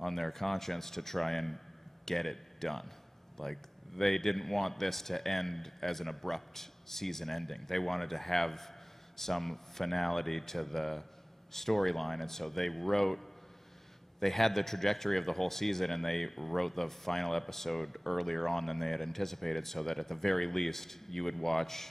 on their conscience to try and get it done. Like they didn't want this to end as an abrupt season ending. They wanted to have some finality to the storyline, and so they wrote. They had the trajectory of the whole season, and they wrote the final episode earlier on than they had anticipated, so that at the very least you would watch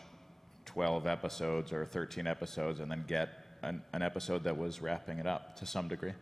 12 episodes or 13 episodes, and then get an, an episode that was wrapping it up to some degree.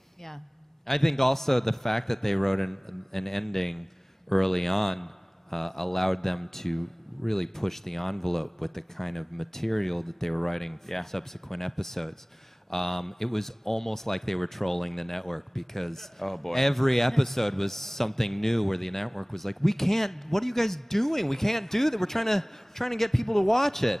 Yeah. I think also the fact that they wrote an, an ending early on uh, allowed them to really push the envelope with the kind of material that they were writing for subsequent episodes. Um, it was almost like they were trolling the network because every episode was something new where the network was like, "We can't. What are you guys doing? We can't do that. We're trying to trying to get people to watch it."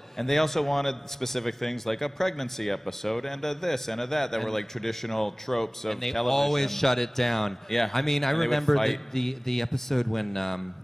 And they also wanted specific things like a pregnancy episode and a this and a that that were like traditional tropes of and they television. always shut it down. Yeah. I mean, I And remember the, the the episode when um,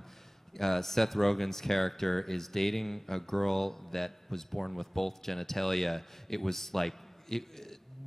uh, Seth Rogen's character is dating a girl that was born with both genitalia. It was like it,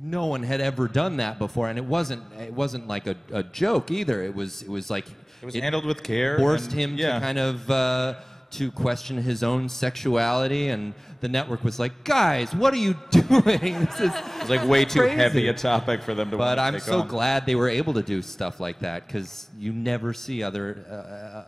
no one had ever done that before, and it wasn't it wasn't like a, a joke either. It was it was like It was handled with care Forced and- him yeah. to kind of. Uh, to question his own sexuality, and the network was like, "Guys, what are you doing? This is It's like way too crazy." heavy a topic for them to. But I'm take so on. glad they were able to do stuff like that because you never see other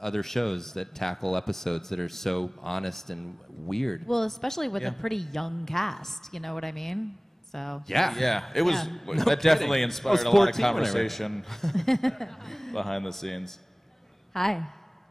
uh, other shows that tackle episodes that are so honest and weird. Well, especially with Yeah. a pretty young cast. You know what I mean? So. Yeah. Yeah, it was. Yeah. No that definitely kidding. I inspired a lot of 14 when I read it. conversation behind the scenes. Hi.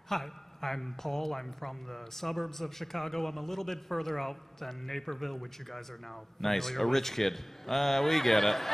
Hi, I'm Paul. I'm from the suburbs of Chicago. I'm a little bit further out than Naperville, which you guys are now Nice, a with. rich kid. Uh, we get it.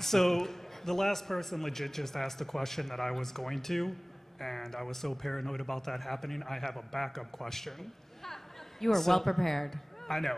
So the last person legit just asked the question that I was going to, and I was so paranoid about that happening, I have a backup question. You are So- well prepared. I know.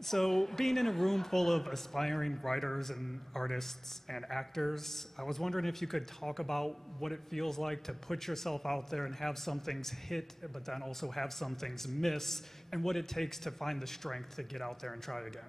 So, being in a room full of aspiring writers and artists and actors, I was wondering if you could talk about what it feels like to put yourself out there and have some things hit, but then also have some things miss, and what it takes to find the strength to get out there and try again.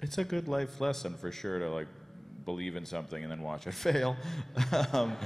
It's a good life lesson for sure to like believe in something and then watch it fail. um,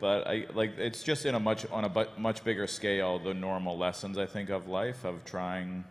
but I like it's just in a much on a much bigger scale the normal lessons I think of life of trying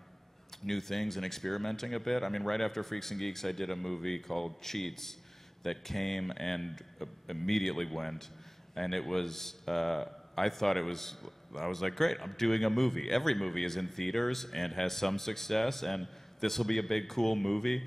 new things and experimenting a bit. I mean, right after Freaks and Geeks, I did a movie called Cheats that came and uh, immediately went, and it was. Uh, I thought it was. I was like, great, I'm doing a movie. Every movie is in theaters and has some success, and this will be a big, cool movie.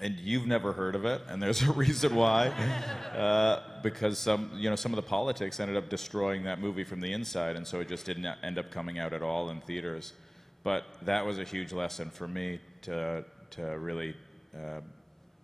And you've never heard of it, and there's a reason why, uh, because some, you know, some of the politics ended up destroying that movie from the inside, and so it just didn't end up coming out at all in theaters. But that was a huge lesson for me to to really uh,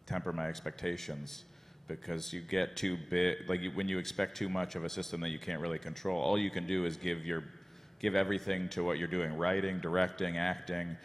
temper my expectations, because you get too big, like you, when you expect too much of a system that you can't really control. All you can do is give your give everything to what you're doing, writing, directing, acting,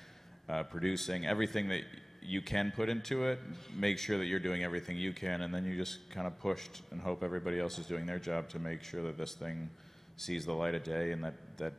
uh, producing, everything that you can put into it. Make sure that you're doing everything you can, and then you just kind of pushed and hope everybody else is doing their job to make sure that this thing sees the light of day and that that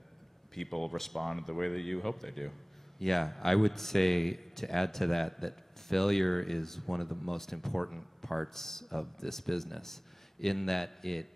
people respond the way that you hope they do. Yeah, I would say to add to that that failure is one of the most important parts of this business, in that it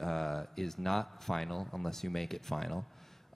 uh, is not final unless you make it final.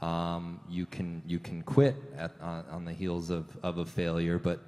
Um, you can you can quit at, on, on the heels of, of a failure, but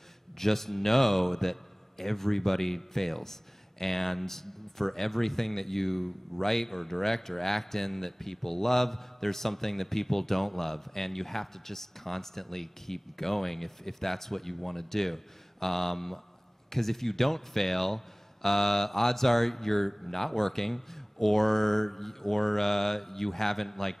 just know that everybody fails. And for everything that you write or direct or act in that people love, there's something that people don't love. And you have to just constantly keep going if, if that's what you want to do. Because if you don't fail, uh, odds are you're not working or, or uh, you haven't like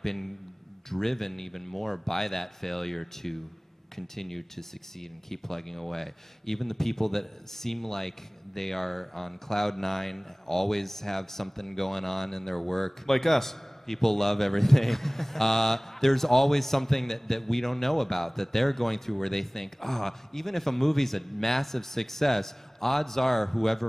been driven even more by that failure to continue to succeed and keep plugging away. Even the people that seem like they are on cloud nine always have something going on in their work. Like us. People love everything. uh, there's always something that, that we don't know about that they're going through where they think, ah, even if a movie's a massive success, odds are whoever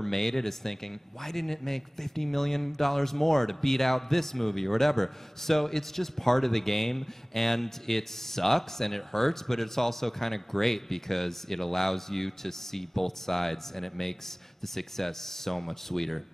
made it is thinking, why didn't it make $50 million more to beat out this movie or whatever? So it's just part of the game, and it sucks and it hurts, but it's also kind of great because it allows you to see both sides and it makes the success so much sweeter.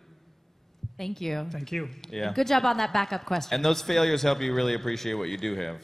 Thank you. Thank you. Yeah. Good job on that backup question. And those failures help you really appreciate what you do have.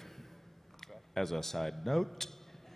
As a side note.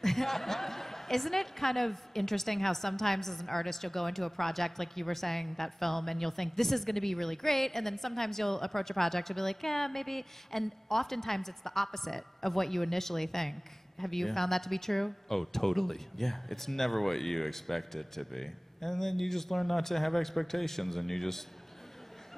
Isn't it kind of interesting how sometimes as an artist you'll go into a project like you were saying that film and you'll think this is going to be really great and then sometimes you'll approach a project and be like yeah maybe and oftentimes it's the opposite of what you initially think. Have you Yeah. found that to be true? Oh, totally. Yeah, it's never what you expect it to be. And then you just learn not to have expectations and you just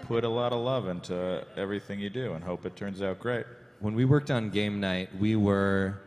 put a lot of love into everything you do and hope it turns out great. When we worked on game night, we were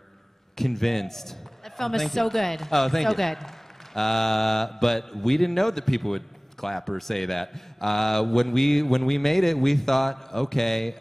convinced. That film is Thank so you. good. Oh, thank so you. good. Uh, but we didn't know that people would clap or say that. Uh, when we when we made it, we thought, okay,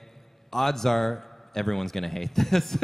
odds are everyone's going to hate this.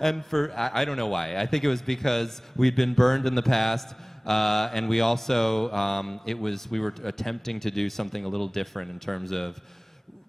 and for I, I don't know why. I think it was because we'd been burned in the past. Uh, and we also um, it was we were attempting to do something a little different in terms of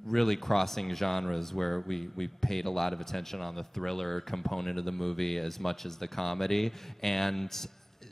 really crossing genres where we, we paid a lot of attention on the thriller component of the movie as much as the comedy. And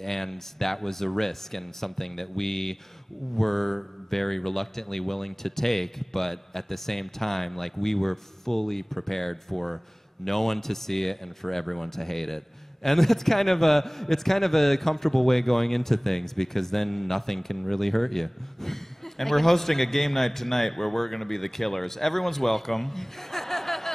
and that was a risk and something that we were very reluctantly willing to take. But at the same time like we were fully prepared for no one to see it and for everyone to hate it and that's kind of a it's kind of a comfortable way going into things because then nothing can really hurt you And we're hosting a game night tonight where we're going to be the killers. Everyone's welcome.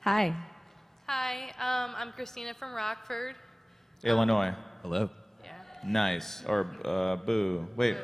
Hi. Hi, um, I'm Christina from Rockford. Illinois. Hello. Yeah. Nice. Or uh, boo. Wait.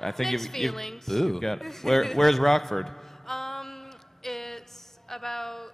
I think Mixed you've, you've, feelings. you've got. Where, where's Rockford? Um, it's about it's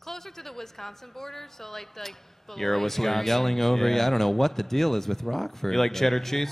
closer to the Wisconsin border, so like like. below You're a your- Wisconsin. yelling over you. I don't know what the deal is with Rockford. You like but- cheddar cheese?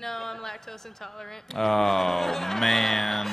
No, I'm lactose intolerant. Oh man.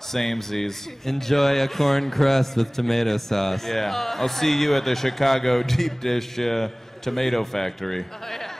Samesies. Enjoy a corn crust with tomato sauce. Yeah. I'll see you at the Chicago deep dish uh, tomato factory. Oh yeah.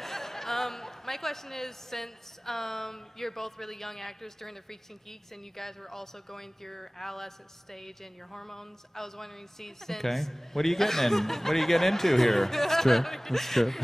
Um, my question is, since um, you're both really young actors during the Freaks and Geeks, and you guys were also going through your adolescent stage and your hormones, I was wondering, see, since Okay. What are you getting in? What are you getting into here? That's true. That's true.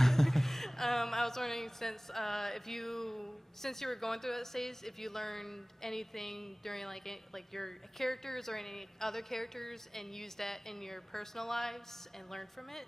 um, I was wondering, since uh, if you, since you were going through that stage, if you learned anything during like any, like your characters or any other characters, and used that in your personal lives and learned from it.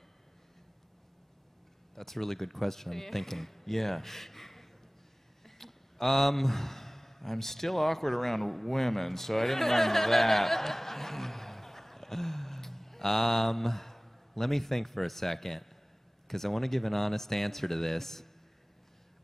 That's a really good question. I'm Yeah. thinking. Yeah. Um, I'm still awkward around women, so I didn't learn that. Um, let me think for a second, because I want to give an honest answer to this.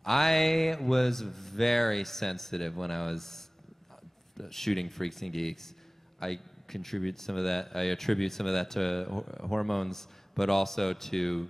I was very sensitive when I was uh, shooting Freaks and Geeks. I contribute some of that. I attribute some of that to hor- hormones, but also to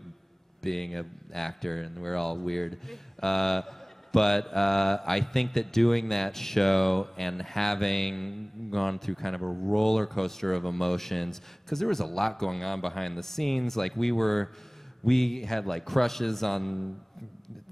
being an actor, and we're all weird. Uh, but uh, I think that doing that show and having gone through kind of a roller coaster of emotions, because there was a lot going on behind the scenes. Like we were, we had like crushes on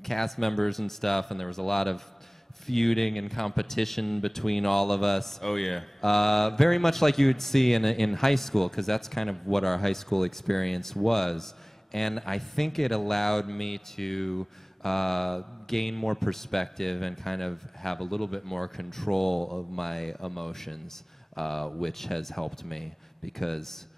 cast members and stuff, and there was a lot of feuding and competition between all of us. Oh yeah. Uh, very much like you would see in, in high school, because that's kind of what our high school experience was. And I think it allowed me to uh, gain more perspective and kind of have a little bit more control of my emotions, uh, which has helped me because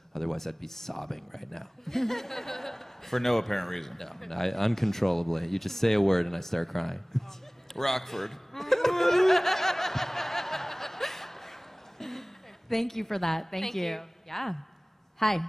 otherwise I'd be sobbing right now. For no apparent reason. No, I, uncontrollably. You just say a word and I start crying. Rockford. Thank you for that. Thank, Thank you. you. Yeah. Hi.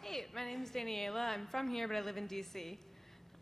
Hey, my name is Daniela. I'm from here, but I live in DC.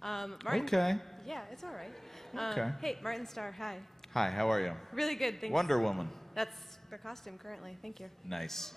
Um, Martin, Okay. Yeah, it's all right. Um, Okay. Hey, Martin Starr. Hi. Hi, how are you? Really good. Thanks. Wonder Woman. That's their costume currently. Thank you. Nice.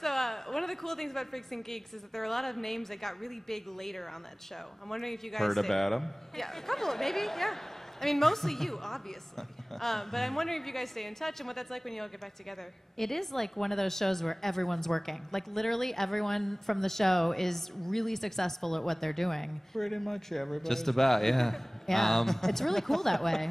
So uh, one of the cool things about Freaks and Geeks is that there are a lot of names that got really big later on that show. I'm wondering if you guys Heard about them. Yeah, a couple, maybe. Yeah. I mean, mostly you, obviously. Um, but I'm wondering if you guys stay in touch and what that's like when you all get back together. It is like one of those shows where everyone's working. Like literally everyone from the show is really successful at what they're doing. Pretty much everybody. Just about, yeah. Yeah. Um, it's really cool that way.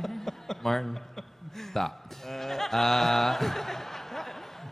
Martin, stop. Uh,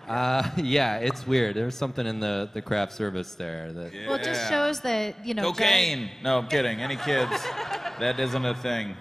uh, yeah, it's weird. There's something in the, the craft service there that. Well, it just shows that, you know, Jen- Cocaine. No, I'm kidding. Any kids? that isn't a thing.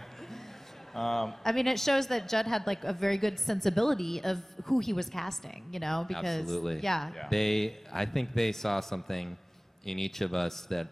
Um, I mean, it shows that Judd had like a very good sensibility of who he was casting, you know, because Absolutely. yeah. They, I think they saw something in each of us that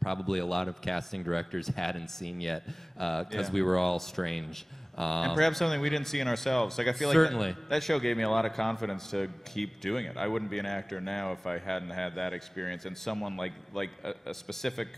probably a lot of casting directors hadn't seen yet because Yeah. we were all strange. Um, and perhaps something we didn't see in ourselves. Like I feel like that- Certainly. that, show gave me a lot of confidence to keep doing it. I wouldn't be an actor now if I hadn't had that experience and someone like like a, a specific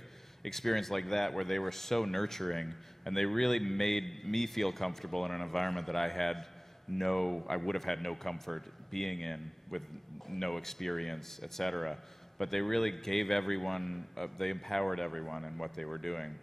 experience like that where they were so nurturing and they really made me feel comfortable in an environment that I had no I would have had no comfort being in with no experience, etc. But they really gave everyone uh, they empowered everyone in what they were doing.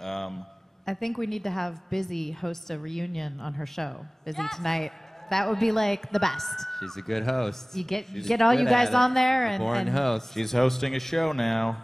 Um, I think we need to have Busy host a reunion on her show, Busy tonight. That would be like the best. She's a good host. You get She's get all you guys on there and, Born and host. She's hosting a show now.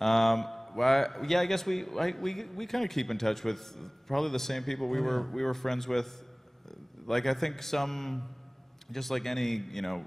Um, well, yeah, I guess we I, we we kind of keep in touch with probably the same people we were we were friends with. Like I think some, just like any you know,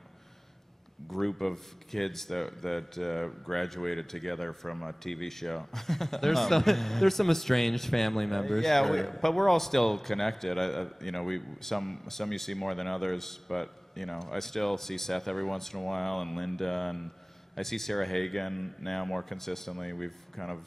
group of kids that that uh, graduated together from a TV show. There's Um, some, there's some estranged family members. Yeah, we, but we're all still connected. I, I, you know, we some some you see more than others, but you know, I still see Seth every once in a while, and Linda, and I see Sarah Hagan now more consistently. We've kind of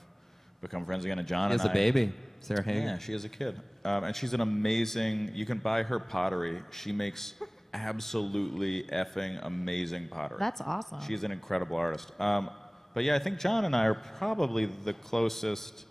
become friends again. And John She has and a I- baby, Sarah Hagan. Yeah, she has a kid, um, and she's an amazing. You can buy her pottery. She makes absolutely effing amazing pottery. That's awesome. She's an incredible artist. Um, but yeah, I think John and I are probably the closest.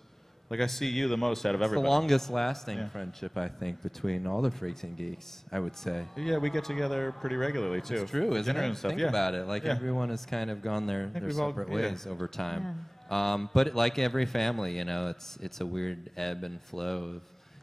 Like I see you the most out of It's the everybody. longest lasting Yeah. friendship, I think, between all the freaks and geeks, I would say. Yeah, we get together pretty regularly too. It's true, isn't Dinner it? and stuff. Think yeah. about it. Like Yeah. everyone has kind of gone their, their we've all- separate yeah. ways over time. Um, but like every family, you know, it's it's a weird ebb and flow of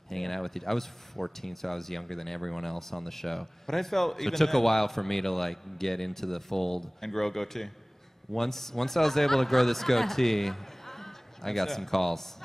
hanging out with you. I was 14, so I was younger than everyone else on the show. But I felt so even it took a then- while for me to like get into the fold and grow a goatee. Once once I was able to grow this goatee, I got That's some calls.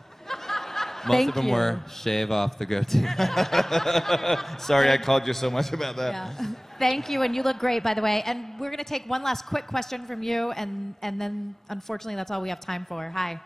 Most Thank of them you. were shave off the goatee. Sorry, I called you so much about that. Yeah. Thank you, and you look great, by the way. And we're going to take one last quick question from you, and, and then unfortunately, that's all we have time for. Hi.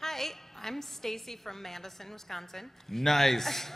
Hi, I'm Stacy from Madison, Wisconsin. Nice.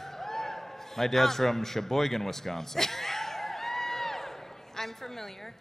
My dad's um, from Sheboygan, Wisconsin. I'm familiar.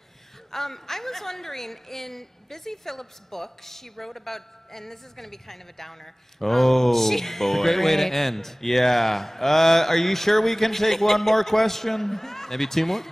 Um, I was wondering, in Busy Phillips' book, she wrote about, and this is going to be kind of a downer. Oh she- boy! Great way to end. Yeah. Uh, are you sure we can take one more question? Maybe two more.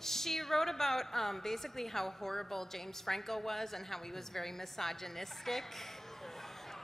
She wrote about um, basically how horrible James Franco was and how he was very misogynistic.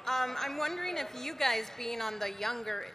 Um, I'm wondering if you guys, being on the younger,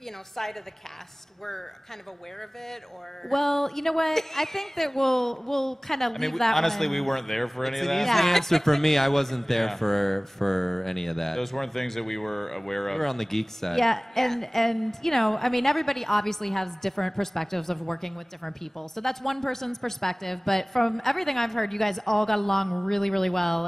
you know, side of the cast, were kind of aware of it, or Well, you know what? I think that we'll we'll kind of I leave mean, we, that. honestly, one. we weren't there for any It's of an that. easy answer for me. I wasn't there Yeah. for for any of that. Those weren't things that we were aware of. we of. were on the geek side. Yeah, and and you know, I mean, everybody obviously has different perspectives of working with different people. So that's one person's perspective. But from everything I've heard, you guys all got along really, really well,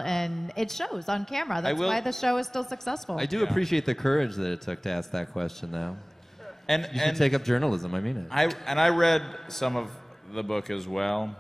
and it shows on camera. That's will- why the show is still successful. I do appreciate the courage that it took to ask that question, though. And you should and- take up journalism. I mean it. I and I read some of the book as well,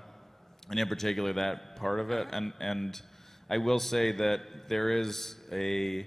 and in particular that part of it. And and I will say that there is a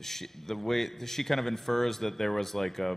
she, the way she kind of infers that there was like a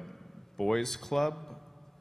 boys' club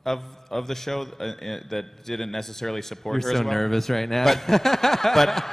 of of the show uh, uh, that didn't necessarily support You're her. so as well. nervous right now. But but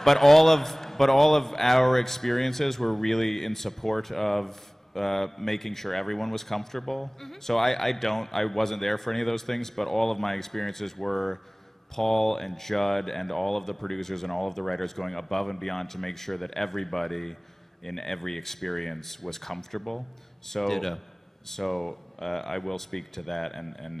but all of but all of our experiences were really in support of uh, making sure everyone was comfortable. So I, I don't I wasn't there for any of those things, but all of my experiences were Paul and Judd and all of the producers and all of the writers going above and beyond to make sure that everybody in every experience was comfortable. So Ditto. so uh, I will speak to that and and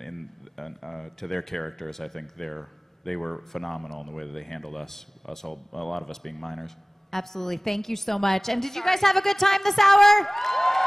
in and, uh, to their characters. I think they're they were phenomenal in the way that they handled us. Us all, a lot of us being minors. Absolutely. Thank you so much. And did you guys have a good time this hour?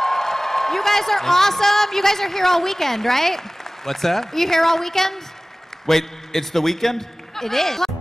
You guys are awesome. You guys are here all weekend, right? What's that? You here all weekend? Wait, it's the weekend. It is.